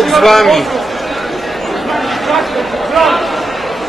z wami.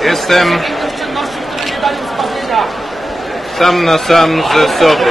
Jestem sam na sam ze sobą.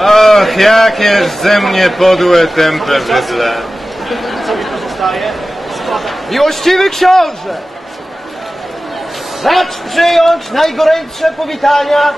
Och, jakież ze mnie podłe tępe bydle. Miłościwy książę! Racz przyjąć najgorętsze powitania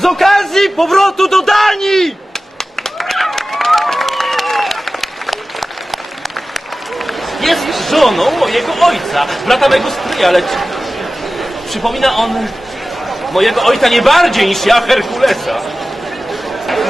z okazji powrotu do Danii! Jest żoną mojego ojca, brata mego stryja, lecz przypomina on mojego ojca nie bardziej niż ja Herkulesa.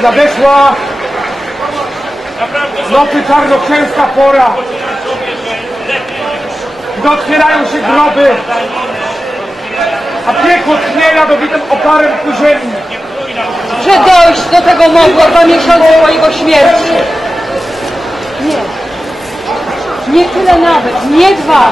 Nadeszła nocy czarnoksięska pora. Gdy otwierają się groby, a piekło tnie jadowitym oparem ku ziemi. że dojść do tego mogło dwa miesiące po jego śmierci. Nie. Nie tyle nawet, nie dwa.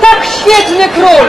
Tak świetny król.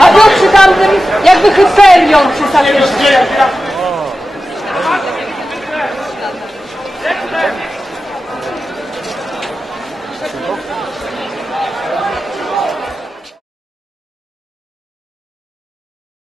A był przy tamtym jakby hyperion przy Safirze.